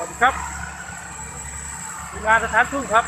สวัสดีครับทีมงานสถานทุ่งครับ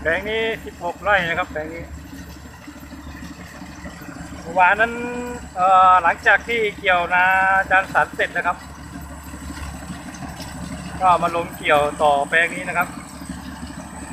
แปลงนี้ 16 ไร่นะครับ แปลงนี้เมื่อวานนั้นเอ่อหลังจากที่เกี่ยวนาจานสันเสร็จนะครับ ก็มาลงเกี่ยวต่อแปลงนี้นะครับ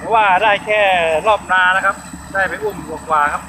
เพราะว่าได้แค่รอบนานะครับ ได้ไปอุ้มกว่าครับ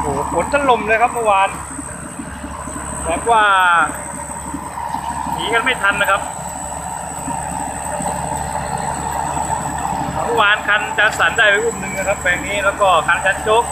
โอ้ฝนถล่มเลยครับเมื่อวานแบบว่าหนีกันไม่ทันนะครับเมื่อวานคันจานสันได้ไปอุ้มหนึ่งนะครับแปลงนี้แล้วก็คันจานโจ๊ก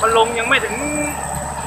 มันลงยังไม่ถึง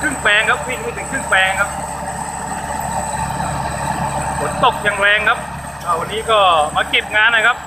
ครึ่งแปลงครับวิ่งไม่ถึงครึ่งแปลงครับฝนตกอย่างแรงครับ วันนี้ก็มาเก็บงานนะครับ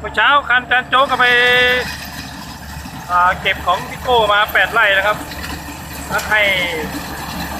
เมื่อเช้าคันจานโจ๊กก็ไปเก็บของพี่โก้มาแปดไร่นะครับแล้วให้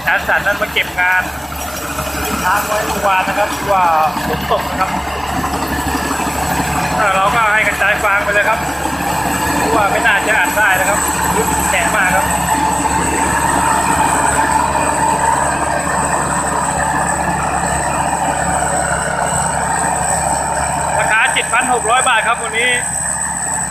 จานสันนั้นมาเก็บงานค้างไว้เมื่อวานนะครับว่าฝนตกนะครับเราก็ให้กระจายฟางไปเลยครับว่าไม่น่าจะอ่านได้นะครับรุดแฉะมากครับันหกร้อยบาทครับวันนี้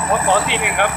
พอขอสี่หนึ่งครับ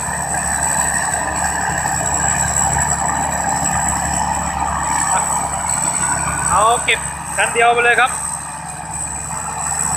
เอาเก็บคันเดียวไปเลยครับ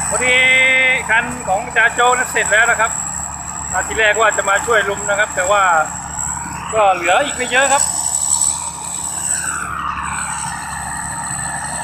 วันนี้คันของจ่าโจนั้นเสร็จแล้วนะครับอาทีแรกว่าจะมาช่วยลุมนะครับ แต่ว่าก็เหลืออีกไม่เยอะครับ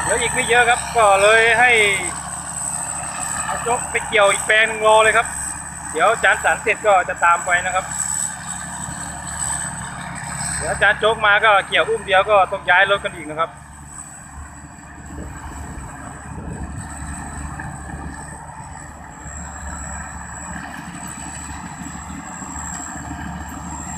เหลืออีกไม่เยอะครับ ก็เลยให้ เอาโจ๊กไปเกี่ยวอีกแปลงหนึงรอเลยครับ เดี๋ยวจานสันเสร็จก็จะตามไปนะครับ เดี๋ยวจานโจ๊กมาก็เกี่ยวอุ้มเดียวก็ต้องย้ายรถกันอีกนะครับ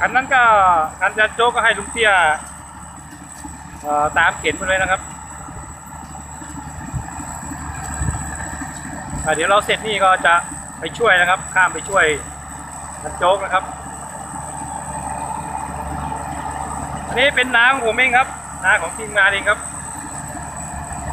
อันนั้นก็อันจานโจ๊กก็ให้ลุงเตี้ยตามเข็นไปเลยนะครับ อะ เดี๋ยวเราเสร็จนี่ก็จะไปช่วยนะครับ ข้ามไปช่วยนันโจ๊กนะครับ อันนี้เป็นน้าของผมเองครับน้าของทีมงานเองครับ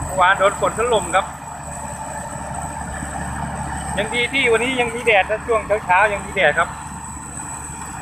เมื่อวานโดนฝนถล่มครับ ยังดีที่วันนี้ยังมีแดดนะช่วงเช้าๆยังมีแดดครับ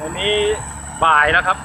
วันนี้บ่ายแล้วครับ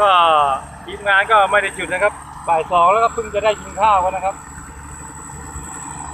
ก็ทีมงานก็ไม่ได้หยุดนะครับ บ่ายสองแล้วก็เพิ่งจะได้กินข้าวกันนะครับ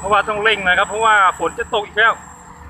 ราะว่าต้องเร่งนะครับ เพราะว่าฝนจะตกอีกแล้ว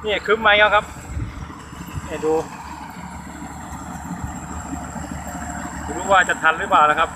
นี่คืมไหมครับเนี่ยดูไม่รู้ว่าจะทันหรือเปล่านะครับ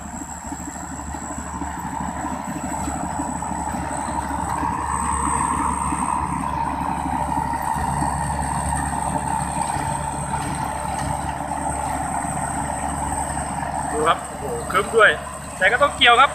ดูครับโอ้โหคืมด้วย แต่ก็ต้องเกี่ยวครับ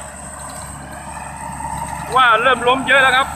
ว่าเริ่มล้มเยอะแล้วครับ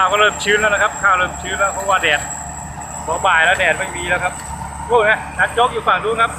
าวก็เริ่มชื้นแล้วนะครับ ข้าวเริ่มชื้นแล้วเพราะว่าแดดพอบ่ายแล้วแดดไม่มีแล้วครับโอ้ยนะนัดโจกอยู่ฝั่งนู้นครับ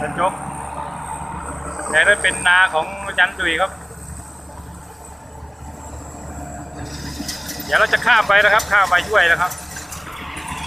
นัดโจกแต่นั่นเป็นนาของจันตุยครับ เดี๋ยวเราจะข้ามไปนะครับ ข้ามไปช่วยนะครับ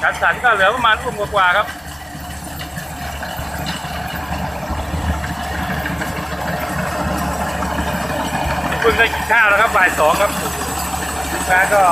จันสันก็เหลือประมาณอุ้มกว่าๆครับเพิ่งได้กินข้าวแล้วครับบ่ายสองครับ แฟนก็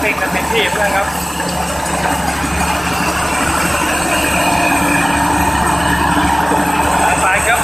เต้นกันเต็มที่เพื่อนครับไปครับ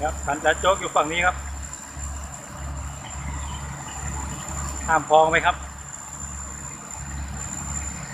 ครับพันจ่าโจ๊กอยู่ฝั่งนี้ครับ ข้ามคลองไหมครับ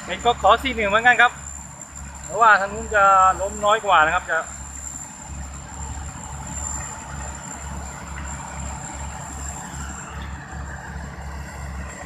เป็นก็ขอสี่หนึ่งเหมือนกันครับ เพราะว่าทางนู้นจะล้มน้อยกว่านะครับจะ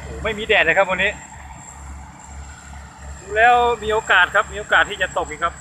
โอ้ไม่มีแดดเลยครับวันนี้ดูแล้วมีโอกาสครับมีโอกาสที่จะตกอีกครับ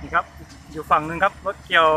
นี่ครับ อยู่ฝั่งหนึ่งครับรถเกี่ยว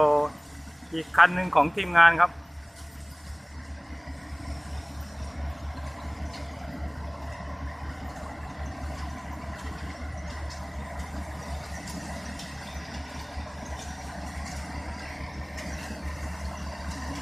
อีกคันหนึ่งของทีมงานครับ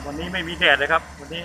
วันนี้ไม่มีแดดเลยครับ วันนี้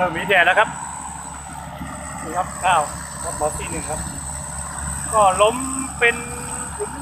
ริ่มมีแดดแล้วครับนี่ครับข้าวครับบอสซี่หนึ่งครับ ก็ล้มเป็น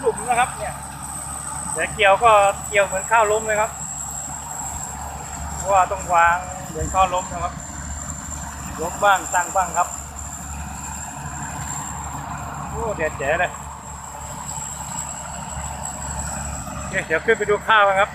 หลุมๆนะครับ เนี่ยแต่เกี่ยวก็เกี่ยวเหมือนข้าวล้มเลยครับเพราะว่าต้องวางเหมือนข้าวล้มนะครับล้มบ้างตั้งบ้างครับโอ้เด็ดเจ๋เลยเคเดี๋ยวขึ้นไปดูข้าวกันครับ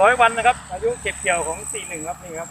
ร้อยวันนะครับ อายุเก็บเกี่ยวของสี่หนึ่งครับนี่ครับ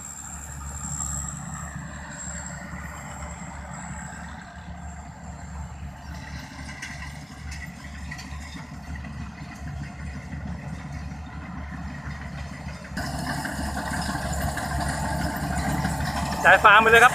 สายฟางไปเลยครับ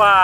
ว่า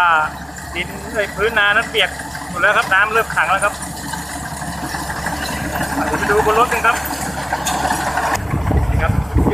ดินไอ้พื้นนานั้นเปียกหมดแล้วครับน้ำเริ่มขังแล้วครับเดี๋ยวไปดูบนรถกันครับนี่ครับ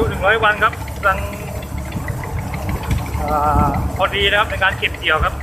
ยุหนึ่งวันครับกำลังอ่าพอดีนะครับในการเก็บเกี่ยวครับ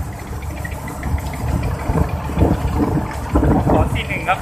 ขอที่หนึ่งครับ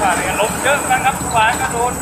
ว่าเนี่ยลมเยอะนะครับทุกวันก็โดน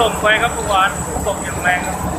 ลมไปครับทุกวันตกอย่างแรงครับ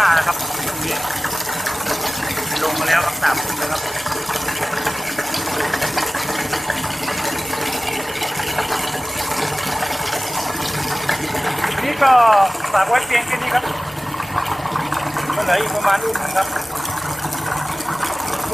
ห้านะครับตรงนี้ลงมาแล้วครับสามคนนะครับทีนี้ก็ฝากไว้เพียงแค่นี้ครับก็เหลืออีกประมาณลูกนึงครับ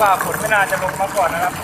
ว่าฝนไม่น่าจะลงมาก่อนนะครับ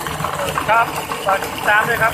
ครับฝากติดตามด้วยครับ